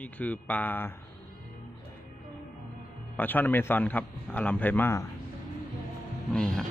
นี่คือปลาปลาช่อนอเมซอนครับอารัมไพมานี่ฮะ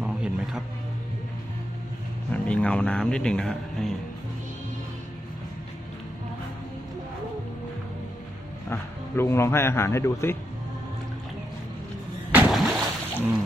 มองเห็นไหมครับ มันมีเงาน้ำนิดหนึ่งนะฮะนี่อะลุงลองให้อาหารให้ดูสิอืม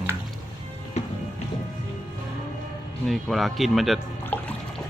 นี่เวลากินมันจะ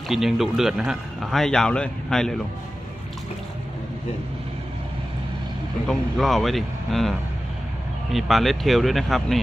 กินยังดุเดือดนะฮะให้ยาวเลย ให้เลยลงมันต้องล่อไว้ดิอมีปลาเลดเทลด้วยนะครับ นี่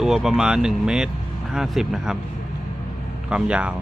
ตัวประมาณหนึ่งเมตรห้าสิบนะครับ ความยาว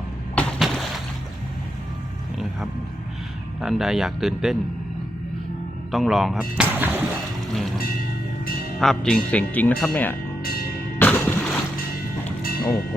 นี่ครับ ท่านใดอยากตื่นเต้น ต้องลองครับ นี่ภาพจริงเสียงจริงนะครับเนี่ย โอ้โห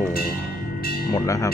หมดแล้วครับ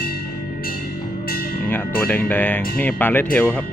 นี่ฮะตัวแดงๆ นี่ปลาเลเทลครับ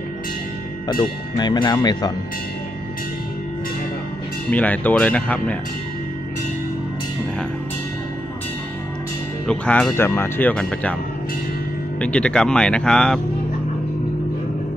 ปลาดุกในแม่น้ำเมซอน มีหลายตัวเลยนะครับ เนี่ยนะฮะลูกค้าก็จะมาเที่ยวกันประจำเป็นกิจกรรมใหม่นะครับ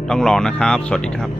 ต้องลองนะครับ สวัสดีครับ